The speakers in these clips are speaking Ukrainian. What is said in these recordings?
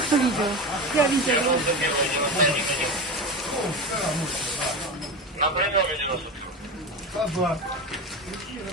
это кто видел? Я видела. На видел. Кабак.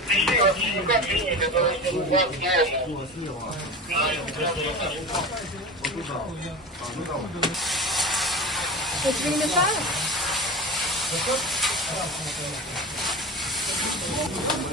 Пришли вообще как линии, которые дома. Это?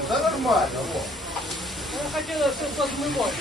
Да нормально, вот. Я хотела, чтобы подмывать.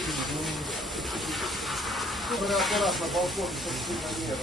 Чтобы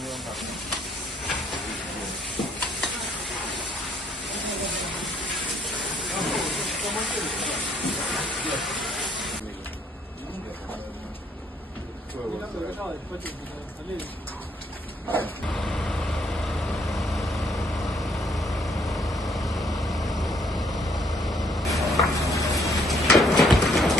него так.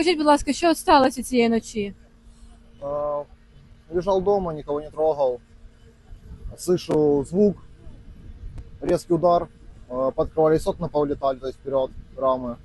Розкажіть, будь ласка, що сталося цієї ночі? А, Лежал дома, никого не трогал. Слышу звук, резкий удар. А, Подкрывались окна, повлетали, то есть вперед, рамы.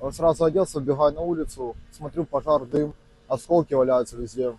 А, Сразу оделся, вбегаю на улицу, смотрю, пожар, дым, осколки валяются везде.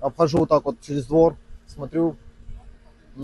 Обхожу вот так вот через двор, смотрю,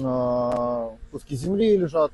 а, куски земли лежат.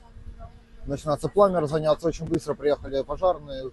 Начинается пламя разгоняться, очень быстро приехали пожарные,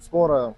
скорая.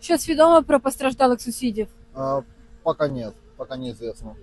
Що свідомо про постраждалих сусідів? А, Пока нет, пока неизвестно.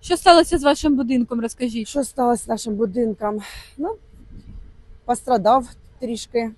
Що сталося з вашим будинком? Розкажіть. Що сталося з нашим будинком? Ну, пострадав трішки.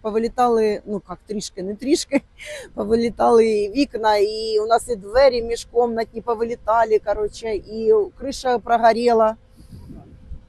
Повилітали, ну як трішки, не трішки, повилітали вікна, і у нас і двері міжкомнатні повилітали, коротше, і криша прогоріла.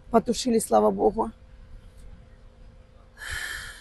Потушили, слава Богу.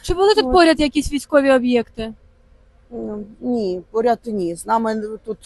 Чи були тут От. поряд якісь військові об'єкти? Ні, поряд ні. З нами тут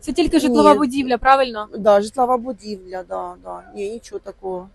Це тільки житлова Ні. будівля, правильно? да, житлова будівля, да, да. Ні, нічого такого.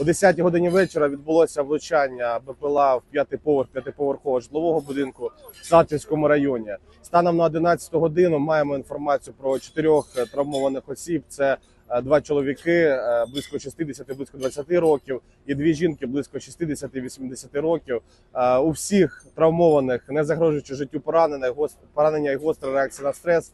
О 10 годині вечора відбулося влучання БПЛА в п'ятий поверх п'ятиповерхового житлового будинку в Салтівському районі. Станом на 11 годину маємо інформацію про чотирьох травмованих осіб. Це два чоловіки е, близько 60 близько 20 років, і дві жінки близько 60-80 років. Е, У всіх травмованих, не загрожуючи життю поранених, поранення і гостра реакція на стрес.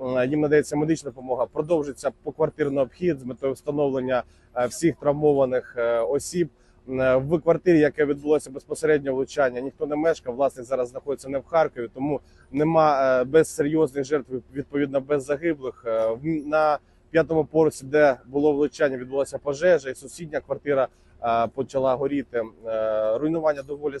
Е, Їм надається медична допомога. Продовжиться поквартирний обхід з метою встановлення е, всіх травмованих е, осіб. Е, В квартирі, яке відбулося безпосередньо влучання, ніхто не мешкав. Власник зараз знаходиться не в Харкові, тому нема е, без серйозних жертв, відповідно без загиблих. Е, На п'ятому поверсі, де було влучання, відбулася пожежа, і сусідня квартира е, почала горіти. Е, Руйнування доволі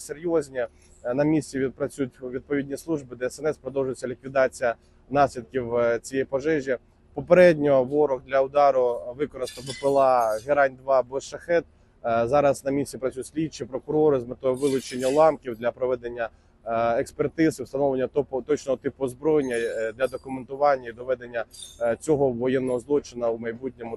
серйозні. Е, На місці відпрацюють відповідні служби, ДСНС продовжується ліквідація наслідків цієї пожежі. Попередньо ворог для удару використав БПЛА Герань 2 або шахет. Зараз на місці працюють слідчі прокурори з метою вилучення уламків для проведення е, експертиз, встановлення топу точного типу озброєння е, для документування і доведення е, цього воєнного злочину у майбутньому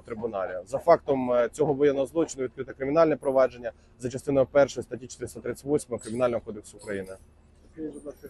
трибуналі. За фактом цього воєнного злочину відкрите кримінальне провадження за частиною першої статті 438 Кримінального кодексу України.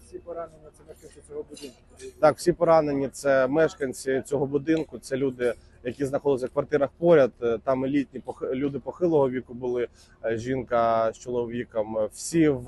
Всі поранені це мешканці цього будинку. Так, всі поранені це мешканці цього будинку. Це люди, які знаходилися в квартирах поряд. Там і літні люди похилого віку були. Жінка з чоловіком. Всі в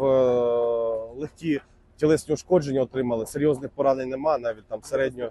легкі тілесні ушкодження отримали. Серйозних поранень нема, навіть там середньо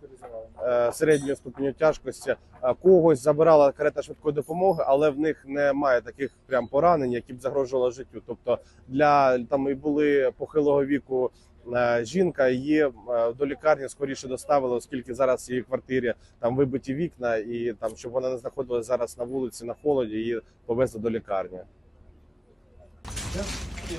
е, середньої ступеню тяжкості. Когось забирала карета швидкої допомоги, але в них немає таких прям поранень, які б загрожували життю. Тобто для там і були похилого віку. е, Жінка її е, до лікарні скоріше доставили, оскільки зараз в її квартирі там вибиті вікна, і там щоб вона не знаходилася зараз на вулиці на холоді, її повезли до лікарні.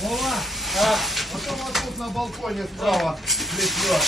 Вова, а, а то вот тут на балконе справа плетет.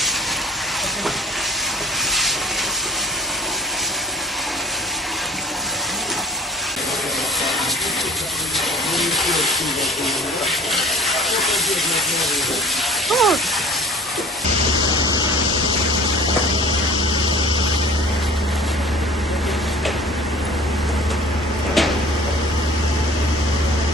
Ну,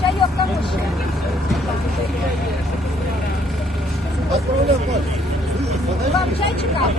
Чайок еще. Вам чайчика?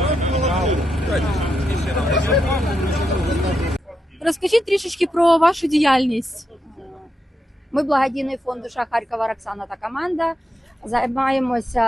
Розкажіть трішечки про вашу діяльність. Ми благодійний фонд душа Харкова Роксана та команда. Займаємося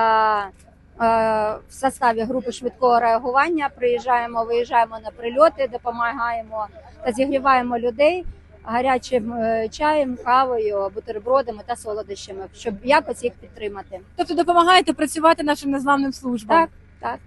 в составі групи швидкого реагування. Приїжджаємо, виїжджаємо на прильоти, допомагаємо та зігріваємо людей гарячим е, чаєм, кавою, бутербродами та солодощами, щоб якось їх підтримати. Тобто допомагаєте працювати нашим незламним службам. Так, так.